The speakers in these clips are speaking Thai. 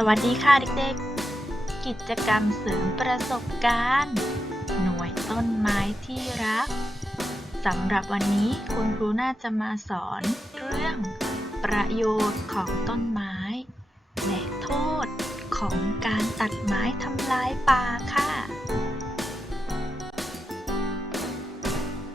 สวัสดีค่ะเด็กๆ กิจกรรมเสริมประสบการณ์ หน่วยต้นไม้ที่รักสำหรับวันนี้คุณครูน่าจะมาสอนเรื่องประโยชน์ของต้นไม้ และโทษของการตัดไม้ทำลายป่าค่ะ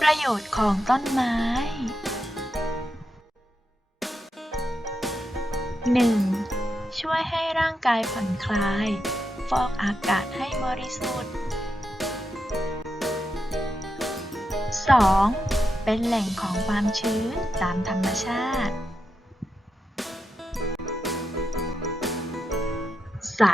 ประโยชน์ของต้นไม้ 1. ช่วยให้ร่างกายผ่อนคลาย ฟอกอากาศให้บริสุทธิ์ 2. เป็นแหล่งของความชื้นตามธรรมชาติ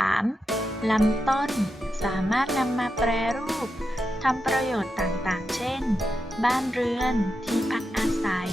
3. ลำต้นสามารถนำมาแปรรูปทำประโยชน์ต่างๆ เช่น บ้านเรือน ที่พักอาศัย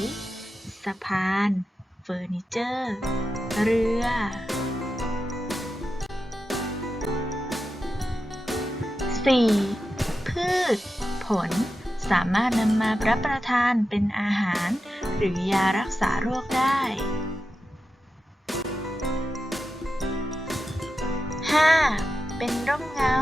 สะพาน เฟอร์นิเจอร์ เรือ 4. พืช ผล สามารถนำมารับประทานเป็นอาหาร หรือยารักษาโรคได้ 5. เป็นร่มเงา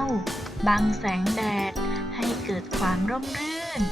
บังแสงแดด ให้เกิดความร่มรื่น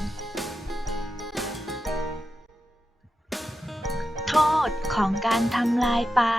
โทษของการทำลายป่า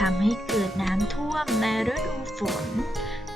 ทำให้เกิดน้ำท่วมในฤดูฝน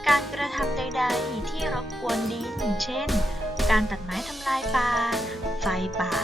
การกระทำใด ๆ ที่รบกวนดิน เช่น การตัดไม้ทำลายป่า ไฟป่า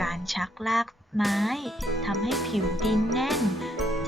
การชักลากไม้ทำให้ผิวดินแน่น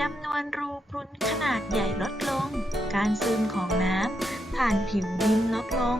จำนวนรูพรุนขนาดใหญ่ลดลง การซึมของน้ำผ่านผิวดินลดลง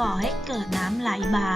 ก่อให้เกิดน้ำไหลบ่า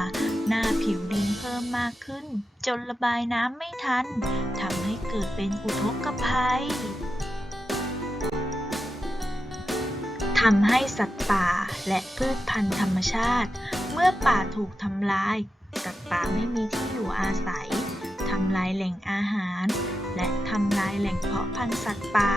หน้าผิวดินเพิ่มมากขึ้น จนระบายน้ำไม่ทันทำให้เกิดเป็นอุทกภัยำให้สัตว์ป่าและพืชพันธุ์ธรรมชาติ เมื่อป่าถูกทำลาย สัตว์ป่าไม่มีที่อยู่อาศัยทำลายแหล่งอาหาร และทำลายแหล่งเพาะพันธุ์สัตว์ป่า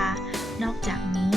นอกจากนี้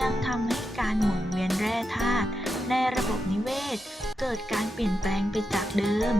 ยังทำให้การหมุนเวียนแร่ธาตุในระบบนิเวศ เกิดการเปลี่ยนแปลงไปจากเดิม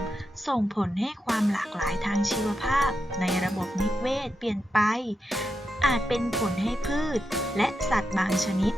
ส่งผลให้ความหลากหลายทางชีวภาพ ในระบบนิเวศเปลี่ยนไป อาจเป็นผลให้พืช และสัตว์บางชนิด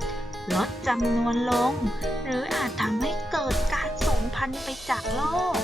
ลดจำนวนลง หรืออาจทำให้เกิดการสูญพันธุ์ไปจากโลก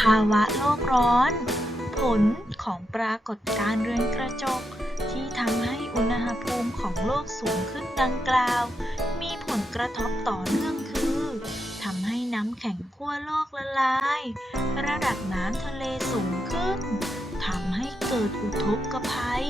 ภาวะโลกร้อน ผลของปรากฏการณ์เรือนกระจก ที่ทำให้อุณหภูมิของโลกสูงขึ้นดังกล่าว มีผลกระทบต่อเนื่องคือทำให้น้ำแข็งขั้วโลกละลาย ระดับน้ำทะเลสูงขึ้นทำให้เกิดอุทกภัย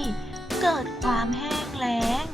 เกิดความแห้งแล้ง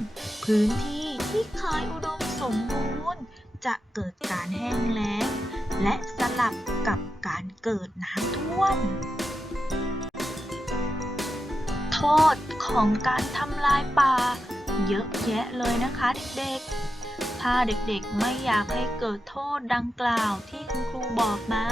พื้นที่ที่เคยอุดมสมบูรณ์ จะเกิดการแห้งแล้ง และสลับกับการเกิดน้ำท่วม โทษของการทำลายป่า เยอะแยะเลยนะคะเด็กๆ ถ้าเด็กๆไม่อยากให้เกิดโทษดังกล่าวที่คุณครูบอกมา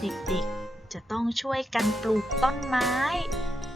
เด็กๆจะต้องช่วยกันปลูกต้นไม้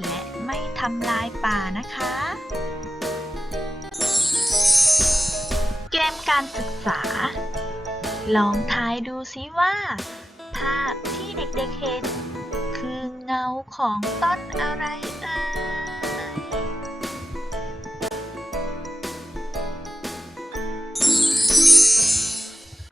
และไม่ทำลายป่านะคะ เกมการศึกษา ลองทายดูซิว่า ภาพที่เด็กๆเห็น คือเงาของต้นอะไรเอ่ย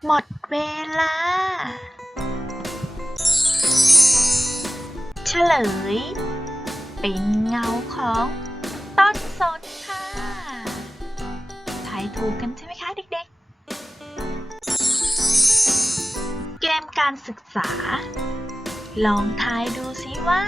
หมดเวลา เฉลย เป็นเงาของต้นสนค่ะทายถูกกันใช่ไหมคะเด็กๆ เกมการศึกษา ลองทายดูซิว่า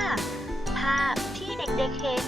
ภาพที่เด็กๆเห็น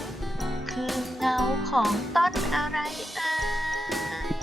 คือเงาของต้นอะไรเอ่ย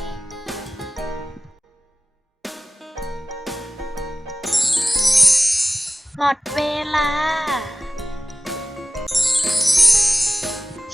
หมดเวลา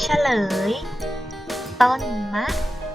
เฉลย ต้นมะ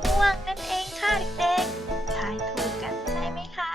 ม่วงนั่นเองค่ะเด็กๆทายถูกกันใช่ไหมคะ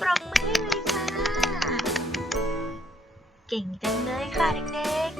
ปรบมือให้เลยค่ะ เก่งจังเลยค่ะเด็ก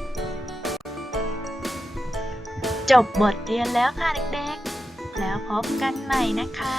ๆ จบบทเรียนแล้วค่ะเด็กๆ แล้วพบกันใหม่นะคะ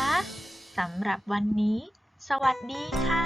สำหรับวันนี้ สวัสดีค่ะ